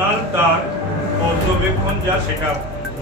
কুণাল তার পর্যবেক্ষণ যা সেটা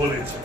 বলেছে।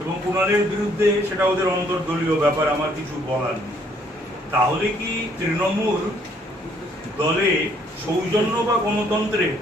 এবং কুণালের বিরুদ্ধে সেটা ওদের অন্তর্দলীয় ব্যাপার, আমার কিছু বলার নেই। তাহলে কি তৃণমূল দলে সৌজন্য বা গণতন্ত্রের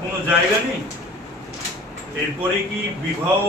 কোনো জায়গা নেই? এরপরে কি বিবাহ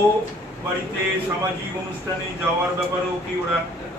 বাড়িতে সামাজিক অনুষ্ঠানে যাওয়ার ব্যাপারেও কি ওরা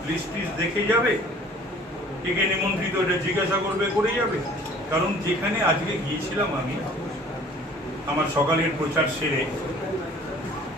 লিস্ট দেখে যাবে? কে কে নিমন্ত্রিত এটা জিজ্ঞাসা করবে, করে যাবে? কারণ যেখানে আজকে গিয়েছিলাম আমি আমার সকালের প্রচার সেরে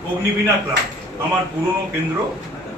অগ্নিবীণা ক্লাব, আমার পুরনো কেন্দ্র,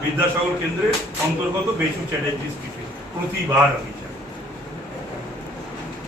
বিদ্যাসাগর কেন্দ্রের অন্তর্গত বেশু চ্যাটার্জি স্ট্রিটে প্রতিবার আমি যাই।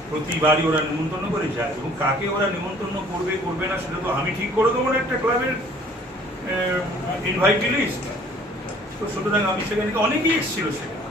প্রতিবারই ওরা নিমন্ত্রণ করে যায় এবং কাকে ওরা নিমন্ত্রণ করবে করবে না সেটা তো আমি ঠিক করে দেবো না একটা ক্লাবের ইনভাইটি লিস্ট তো সুতরাং আমি সেখানে অনেকেই এসেছিল সেখানে।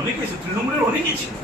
অনেকে এসে তৃণমূলের অনেকেই ছিল।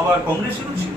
আবার কংগ্রেসেরও ছিল।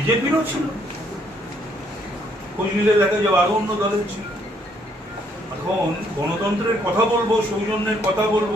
বিজেপিরও ছিল। খোঁজ নিলে দেখা আরও অন্য দলের ছিল। এখন গণতন্ত্রের কথা বলব, সৌজন্যের কথা বলব,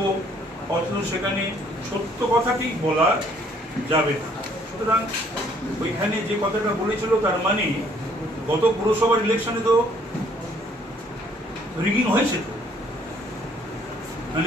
অথচ সেখানে সত্য কথাটি বলা যাবে না। সুতরাং ওইখানে যে কথাটা বলেছিল তার মানে গত পুরসভার ইলেকশনে তো রিগিং হয়েছে তো।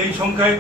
এই সংখ্যায়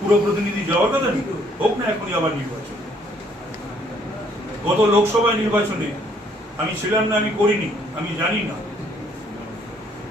পুরো প্রতিনিধি যাওয়ার কথা নেই হোক না, এখনই আবার নির্বাচন। গত লোকসভা নির্বাচনে আমি ছিলাম না, আমি করিনি, আমি জানি না।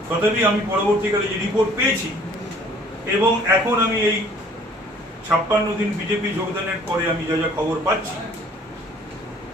তথাপি আমি পরবর্তীকালে যে রিপোর্ট পেয়েছি এবং এখন আমি এই ছাপ্পান্ন দিন বিজেপি যোগদানের পরে আমি যা যা খবর পাচ্ছি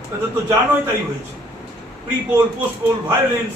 তাতে তো যা নয় তাই হয়েছে। Pre poll post poll violence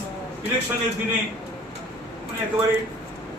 ইলেকশনের দিনে মানে একেবারে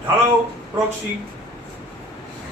ঢালাও প্রক্সি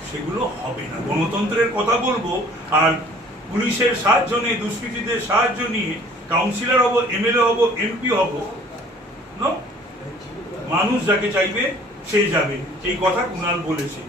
সেগুলো হবে না। গণতন্ত্রের কথা বলব, আর পুলিশের সাহায্য নিয়ে, দুষ্কৃতীদের সাহায্য নিয়ে কাউন্সিলর হব এমএলএ হব এমপি হব? মানুষ যাকে চাইবে সেই যাবে। এই কথা কুণাল বলেছে।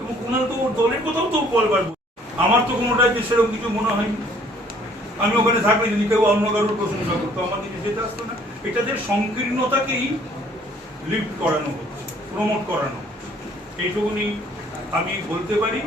এবং কুণাল তো ওর দলের কথাও তো বলবার। আমার তো কোনোটা যে সেরকম কিছু মনে হয়নি। আমি ওখানে থাকলে যদি কেউ অন্য কারোর প্রশংসা করতো, আমার কিছু যেতে আসতো না। এটাদের সংকীর্ণতাকেই লিফট করানো হচ্ছে প্রমোট করানো এইটুকুনি আমি বলতে পারি।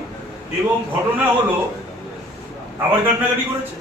এবং ঘটনা হলো আবার কান্নাকাটি করেছে?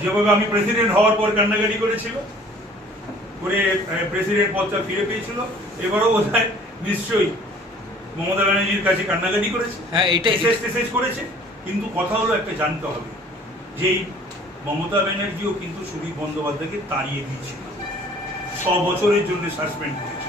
যেভাবে আমি প্রেসিডেন্ট হওয়ার পর কান্নাকাটি করেছিল করে প্রেসিডেন্ট পদটা ফিরে পেয়েছিল এবারও বোধ নিশ্চয়ই মমতা ব্যানার্জির কাছে কান্নাকাটি করেছে। হ্যাঁ, এইটাই- মেসেজ করেছে কিন্তু কথা হলো একটা জানতে হবে যে মমতা ব্যানার্জিও কিন্তু সুদীপ বন্দ্যোপাধ্যায়কে তাড়িয়ে দিয়েছিল। ছ বছরের জন্য সাসপেন্ড করেছে।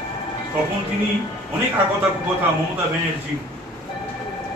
তখন তিনি অনেক আকথা কুকথা মমতা ব্যানার্জির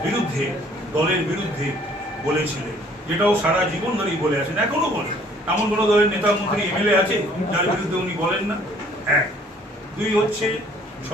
বিরুদ্ধে দলের বিরুদ্ধে বলেছিলেন। যেটাও সারা জীবন ধরেই বলে আছেন এখনও বলেন এমন কোনো দলের নেতা মন্ত্রী এমএলএ আছে, যার বিরুদ্ধে উনি বলেন না? এক দুই হচ্ছে, ছ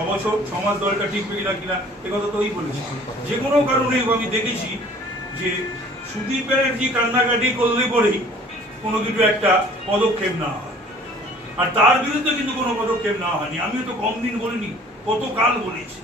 সমাজ দলটা টিকবে কিনা কিনা, এ কথা তো ওই বলেছি। যে কোনো কারণে আমি দেখেছি যে সুদীপ ব্যানার্জি কান্নাকাটি করলে পরেই কোনো কিছু একটা পদক্ষেপ না হয়। আর তার বিরুদ্ধে কিন্তু কোনো পদক্ষেপ না হয়নি। আমিও তো কম দিন বলিনি, কত কাল বলেছি।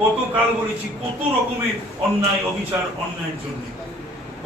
কত কাল বলেছি, কত রকমের অন্যায়, অবিচার, অন্যায়ের জন্য।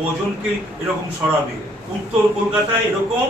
কজনকে এরকম সরাবে। উত্তর কলকাতায় এরকম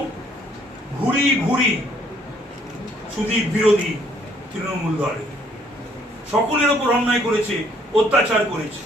ঘুরি ঘুরি সুদীপ বিরোধী তৃণমূল দলে। সকলের ওপর অন্যায় করেছে, অত্যাচার করেছে।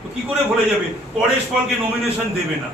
তো কি করে ভুলে যাবে? পরেশ পালকে নমিনেশন দেবে না।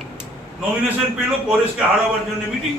নমিনেশন পেল, পরেশকে হারাবার জন্য মিটিং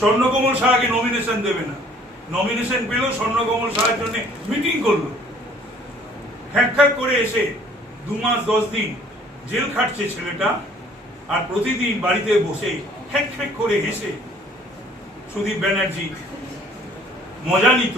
স্বর্ণকমল শাহকে নমিনেশন দেবে না। নমিনেশন পেল, স্বর্ণকমল শাহের জন্য মিটিং করল। খ্যাক করে এসে দু মাস দশ দিন জেল খাটছে ছেলেটা আর প্রতিদিন বাড়িতে বসে খ্যাক খ্যাক করে হেসে। সুদীপ ব্যানার্জি, মজা নিত,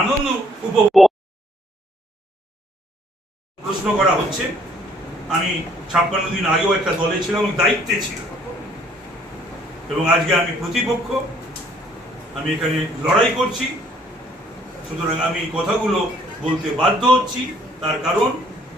আনন্দ উপভোগ প্রশ্ন করা হচ্ছে। আমি ছাপ্পান্ন দিন আগেও একটা দলে ছিলাম দায়িত্বে ছিলাম। এবং আজকে আমি প্রতিপক্ষ, আমি এখানে লড়াই করছি। সুতরাং আমি কথাগুলো বলতে বাধ্য হচ্ছি, তার কারণ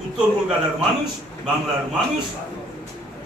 উত্তর কলকাতার মানুষ বাংলার মানুষ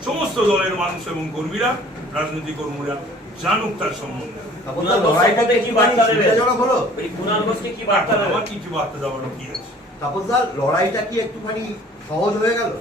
সমস্ত দলের মানুষ এবং কর্মীরা রাজনৈতিক কর্মীরা জানুক তার সম্বন্ধে। আপনার লড়াইটাতে কি বার্তা সুবিধাজনক হলো? এই কুণাল ঘোষকে কি বার্তা আমার কিছু বার্তা দেওয়ার কি আছে? তাপসদা লড়াইটা কি একটুখানি সহজ হয়ে গেল?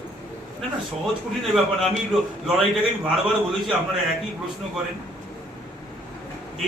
না না সহজ কঠিনের ব্যাপার আমি লড়াইটাকে আমি বারবার বলেছি আপনারা একই প্রশ্ন করেন।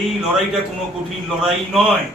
এই লড়াইটা কোনো কঠিন লড়াই নয়।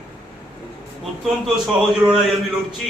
অত্যন্ত সহজ লড়াই আমি লড়ছি।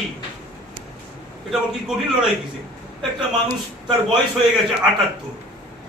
এটা আবার কি কঠিন লড়াই কিসে? একটা মানুষ তার বয়স হয়ে গেছে আটাত্তর।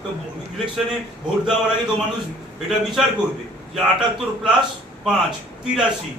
তো ইলেকশনে ভোট দেওয়ার আগে তো মানুষ এটা বিচার করবে যে আটাত্তর প্লাস পাঁচ, তিরাশি।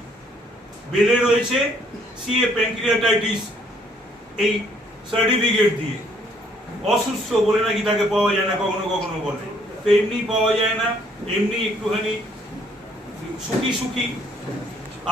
বেলে রয়েছে সিএ প্যাঙ্ক্রিয়াটাইটিস এই সার্টিফিকেট দিয়ে। অসুস্থ বলে নাকি তাকে পাওয়া যায় না, কখনো কখনো বলে। তো এমনি পাওয়া যায় না এমনি একটুখানি সুখী সুখী।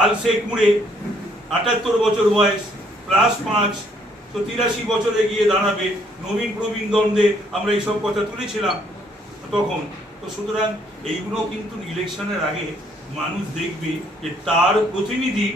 আলসেক মুড়ে আটাত্তর বছর বয়স প্লাস পাঁচ তো তিরাশি বছরে গিয়ে দাঁড়াবে, নবীন প্রবীণ দ্বন্দ্বে আমরা এইসব কথা তুলেছিলাম তখন। তো সুতরাং এইগুলো কিন্তু ইলেকশনের আগে মানুষ দেখবে যে তার প্রতিনিধি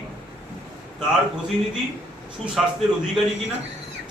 তার প্রতিনিধি সুস্বাস্থ্যের অধিকারী কিনা,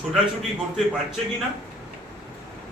ছোটাছুটি করতে পারছে কিনা,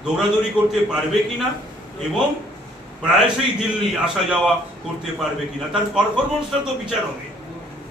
দৌড়াদৌড়ি করতে পারবে কিনা এবং প্রায়শই দিল্লি আসা যাওয়া করতে পারবে কিনা। তার পারফরমেন্সটা তো বিচার হবে।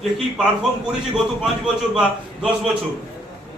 যে কি পারফর্ম করেছে গত পাঁচ বছর বা দশ বছর?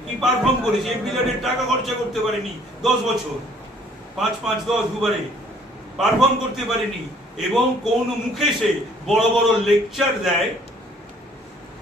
কি পারফর্ম করেছে? এমপিলেটের টাকা খরচা করতে পারেনি। দশ বছর। পাঁচ পাঁচ, দশ দুবারে। পারফর্ম করতে পারেনি। এবং কোন মুখে সে বড় বড় লেকচার দেয়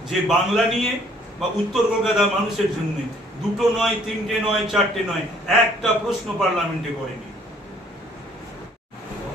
যে বাংলা নিয়ে বা উত্তর কলকাতার মানুষের জন্য। দুটো নয়, তিনটে নয়, চারটে নয়। একটা প্রশ্ন পার্লামেন্টে করেনি।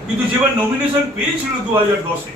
কিন্তু যেবার নমিনেশন পেয়েছিল দু হাজার দশে,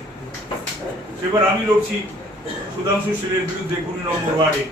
সেবার আমি লড়ছি সুধাংশু শীলের বিরুদ্ধে কুড়ি নম্বর ওয়ার্ডে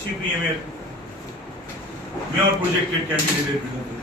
সিপিএম এর মেয়র প্রজেক্টের ক্যান্ডিডেটের বিরুদ্ধে।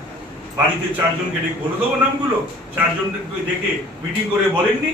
বাড়িতে চারজনকে ডেকে বলে দেবো নামগুলো। চারজন ডেকে মিটিং করে বলেননি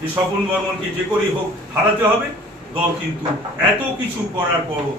যে স্বপন বর্মনকে যে করেই হোক হারাতে হবে। দল কিন্তু এত কিছু করার পরও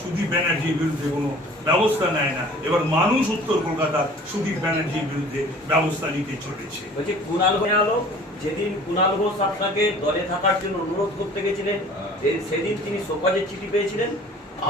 সুদীপ ব্যানার্জির বিরুদ্ধে কোনো ব্যবস্থা নেয় না। এবার মানুষ উত্তর কলকাতা সুদীপ ব্যানার্জির বিরুদ্ধে ব্যবস্থা নিতে চলেছে। বলছি কুণাল ঘোষ যেদিন কুণাল ঘোষ আপনাকে দলে থাকার জন্য অনুরোধ করতে গেছিলেন সেদিন তিনি শোকজের চিঠি পেয়েছিলেন।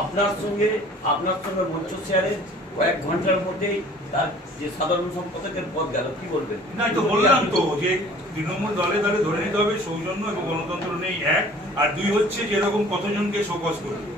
আপনার সঙ্গে আপনার সঙ্গে মঞ্চ শেয়ারে কয়েক ঘণ্টার মধ্যেই তার যে সাধারণ সম্পাদকের পদ গেল। কি বলবেন? না তো বললাম তো যে তৃণমূল দলে দলে ধরে নিতে হবে, সৌজন্য এবং গণতন্ত্র নেই এক, আর দুই হচ্ছে যে এরকম কতজনকে শোকজ করবে?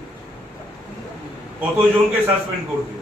কতজনকে সাসপেন্ড করবে?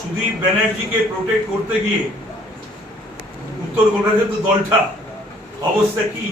সুদীপ ব্যানার্জিকে প্রোটেক্ট করতে গিয়ে উত্তর কলকাতার তো দলটা, অবস্থা কি?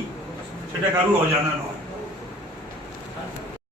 সেটা কারুর অজানা নয়।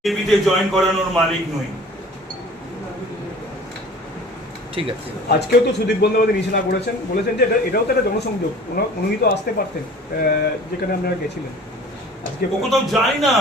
বিজেপিতে জয়েন করানোর মালিক নই। ঠিক আছে। আজকেও তো সুদীপ বন্দ্যোপাধ্যায় নিশানা করেছেন বলেছেন যে এটা এটাও তো একটা জনসংযোগ। উনি তো আসতে পারতেন যেখানে আপনারা গেছিলেন আজকে ও কোথাও যায় না।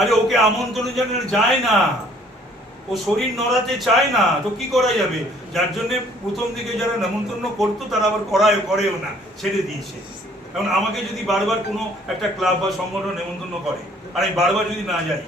আরে ওকে আমন্ত্রণ জানানো যায় না। ও শরীর নড়াতে চায় না। তো কি করা যাবে? যার জন্য প্রথম দিকে যারা নেমন্তন্ন করতো তারা আবার করায় করেও না। ছেড়ে দিয়েছে। কারণ আমাকে যদি বারবার কোনো একটা ক্লাব বা সংগঠন নেমন্তন্ন করে, আর আমি বারবার যদি না যাই,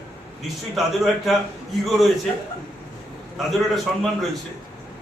নিশ্চয়ই তাদেরও একটা ইগো রয়েছে, তাদেরও একটা সম্মান রয়েছে।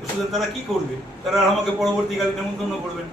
সুতরাং তারা কি করবে? তারা আমাকে পরবর্তীকালে নেমন্তন্ন করবেন